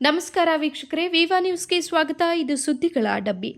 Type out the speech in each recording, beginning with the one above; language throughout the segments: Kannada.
ನಮಸ್ಕಾರ ವೀಕ್ಷಕರೇ, ವಿವಾ ನ್ಯೂಸ್ಗೆ ಸ್ವಾಗತ. ಇದು ಸುದ್ದಿಗಳ ಡಬ್ಬಿ.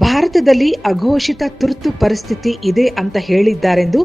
ಭಾರತದಲ್ಲಿ ಅಘೋಷಿತ ತುರ್ತು ಪರಿಸ್ಥಿತಿ ಇದೆ ಅಂತ ಹೇಳಿದ್ದಾರೆಂದು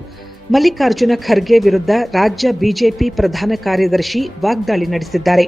ಮಲ್ಲಿಕಾರ್ಜುನ ಖರ್ಗೆ ವಿರುದ್ಧ ರಾಜ್ಯ ಬಿಜೆಪಿ ಪ್ರಧಾನ ಕಾರ್ಯದರ್ಶಿ ವಾಗ್ದಾಳಿ ನಡೆಸಿದ್ದಾರೆ.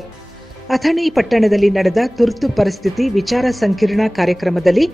ಅಥಣಿ ಪಟ್ಟಣದಲ್ಲಿ ನಡೆದ ತುರ್ತು ಪರಿಸ್ಥಿತಿ ವಿಚಾರ ಸಂಕಿರಣ ಕಾರ್ಯಕ್ರಮದಲ್ಲಿ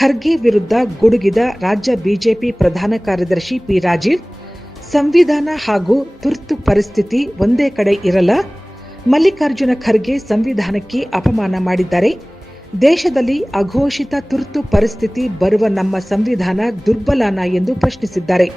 ಖರ್ಗೆ ವಿರುದ್ಧ ಗುಡುಗಿದ ರಾಜ್ಯ ಬಿಜೆಪಿ ಪ್ರಧಾನ ಕಾರ್ಯದರ್ಶಿ ಪಿ ರಾಜೀವ್, ಸಂವಿಧಾನ ಹಾಗೂ ತುರ್ತು ಪರಿಸ್ಥಿತಿ ಒಂದೇ ಕಡೆ ಇರಲ್ಲ ಮಲ್ಲಿಕಾರ್ಜುನ ಖರ್ಗೆ ಸಂವಿಧಾನಕ್ಕೆ ಅಪಮಾನ ಮಾಡಿದ್ದಾರೆ. ದೇಶದಲ್ಲಿ ಅಘೋಷಿತ ತುರ್ತು ಪರಿಸ್ಥಿತಿ ಬರುವ ನಮ್ಮ ಸಂವಿಧಾನ ದುರ್ಬಲಾನ ಎಂದು ಪ್ರಶ್ನಿಸಿದ್ದಾರೆ.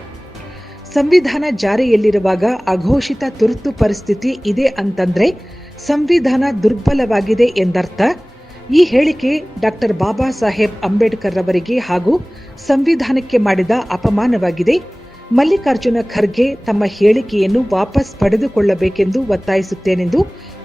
ಸಂವಿಧಾನ ಜಾರಿಯಲ್ಲಿರುವಾಗ ಅಘೋಷಿತ ತುರ್ತು ಪರಿಸ್ಥಿತಿ ಇದೆ ಅಂತಂದ್ರೆ ಸಂವಿಧಾನ ದುರ್ಬಲವಾಗಿದೆ ಎಂದರ್ಥ. ಈ ಹೇಳಿಕೆ ಡಾಕ್ಟರ್ ಬಾಬಾ ಸಾಹೇಬ್ ಅಂಬೇಡ್ಕರ್ ರವರಿಗೆ ಹಾಗೂ ಸಂವಿಧಾನಕ್ಕೆ ಮಾಡಿದ ಅಪಮಾನವಾಗಿದೆ. ಮಲ್ಲಿಕಾರ್ಜುನ ಖರ್ಗೆ ತಮ್ಮ ಹೇಳಿಕೆಯನ್ನು ವಾಪಸ್ ಪಡೆದುಕೊಳ್ಳಬೇಕೆಂದು ಒತ್ತಾಯಿಸುತ್ತೇನೆಂದು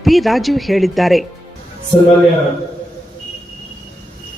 ಪಿ ರಾಜು ಹೇಳಿದ್ದಾರೆ.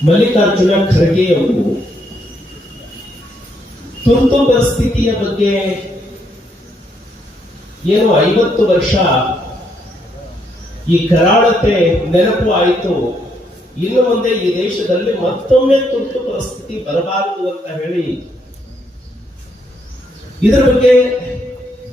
ಮಲ್ಲಿಕಾರ್ಜುನ ಖರ್ಗೆ ಅವರು ತುರ್ತು ಪರಿಸ್ಥಿತಿಯ ಬಗ್ಗೆ ಏನು ಐವತ್ತು ವರ್ಷ ಈ ಕರಾಳತೆ ನೆನಪು ಆಯಿತು. ಇನ್ನು ಮುಂದೆ ಈ ದೇಶದಲ್ಲಿ ಮತ್ತೊಮ್ಮೆ ತುರ್ತು ಪರಿಸ್ಥಿತಿ ಬರಬಾರದು ಅಂತ ಹೇಳಿ ಇದರ ಬಗ್ಗೆ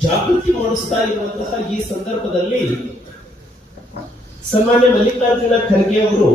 ಜಾಗೃತಿ ಮೂಡಿಸ್ತಾ ಇರುವಂತಹ ಈ ಸಂದರ್ಭದಲ್ಲಿ ಸನ್ಮಾನ್ಯ ಮಲ್ಲಿಕಾರ್ಜುನ ಖರ್ಗೆ ಅವರು,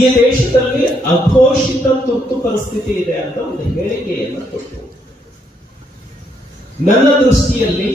ಈ ದೇಶದಲ್ಲಿ ಅಘೋಷಿತ ತುರ್ತು ಪರಿಸ್ಥಿತಿ ಇದೆ ಅಂತ ಒಂದು ಹೇಳಿಕೆಯನ್ನು ಕೊಟ್ಟರು. ನನ್ನ ದೃಷ್ಟಿಯಲ್ಲಿ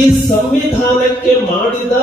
ಈ ಸಂವಿಧಾನಕ್ಕೆ ಮಾಡಿದ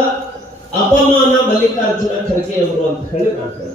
ಅಪಮಾನ ಮಲ್ಲಿಕಾರ್ಜುನ ಖರ್ಗೆ ಅವರು ಅಂತ ಹೇಳಿ ನಾನು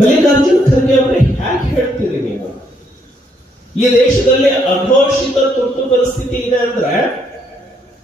ಮಲ್ಲಿಕಾರ್ಜುನ ಖರ್ಗೆ ಅವರೇ ಹ್ಯಾಕ್ ಹೇಳ್ತೀರಿ ನೀವು? ಈ ದೇಶದಲ್ಲಿ ಅಘೋಷಿತ ತುರ್ತು ಪರಿಸ್ಥಿತಿ ಇದೆ ಅಂದ್ರೆ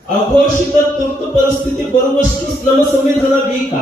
ಅಘೋಷಿತ ತುರ್ತು ಪರಿಸ್ಥಿತಿ ಬರುವಷ್ಟು ನಮ್ಮ ಸಂವಿಧಾನ ವೀಕ.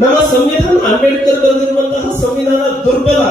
ನಮ್ಮ ಸಂವಿಧಾನ ಅಂಬೇಡ್ಕರ್ ಬರೆದಿರುವಂತಹ ಸಂವಿಧಾನ ದುರ್ಬಲ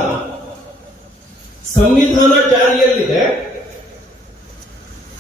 ಸಂವಿಧಾನ ಜಾರಿಯಲ್ಲಿದೆ.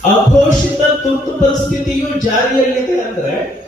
ಅಘೋಷಿತ ತುರ್ತು ಪರಿಸ್ಥಿತಿಯು ಜಾರಿಯಲ್ಲಿದೆ ಅಂದ್ರೆ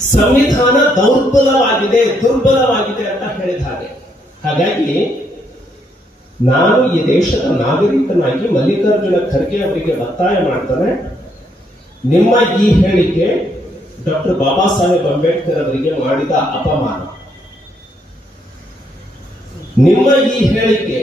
ಸಂವಿಧಾನ ದೌರ್ಬಲವಾಗಿದೆ, ದುರ್ಬಲವಾಗಿದೆ ಅಂತ ಹೇಳಿದ ಹಾಗೆ. ಹಾಗಾಗಿ ನಾನು ಈ ದೇಶದ ನಾಗರಿಕನಾಗಿ ಮಲ್ಲಿಕಾರ್ಜುನ ಖರ್ಗೆ ಅವರಿಗೆ ಒತ್ತಾಯ ಮಾಡ್ತಾನೆ. ನಿಮ್ಮ ಈ ಹೇಳಿಕೆ ಡಾಕ್ಟರ್ ಬಾಬಾ ಸಾಹೇಬ್ ಅಂಬೇಡ್ಕರ್ ಅವರಿಗೆ ಮಾಡಿದ ಅಪಮಾನ. ನಿಮ್ಮ ಈ ಹೇಳಿಕೆ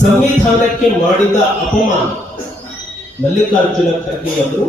ಸಂವಿಧಾನಕ್ಕೆ ಮಾಡಿದ ಅಪಮಾನ ಮಲ್ಲಿಕಾರ್ಜುನ ಖರ್ಗೆ ಅವರು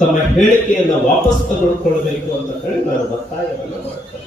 ತಮ್ಮ ಹೇಳಿಕೆಯನ್ನು ವಾಪಸ್ ತೆಗೆದುಕೊಳ್ಳಬೇಕು ಅಂತ ಹೇಳಿ ನಾನು ಒತ್ತಾಯವನ್ನ ಮಾಡ್ತೇನೆ.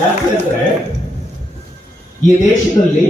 ಯಾಕೆಂದ್ರೆ ಈ ದೇಶದಲ್ಲಿ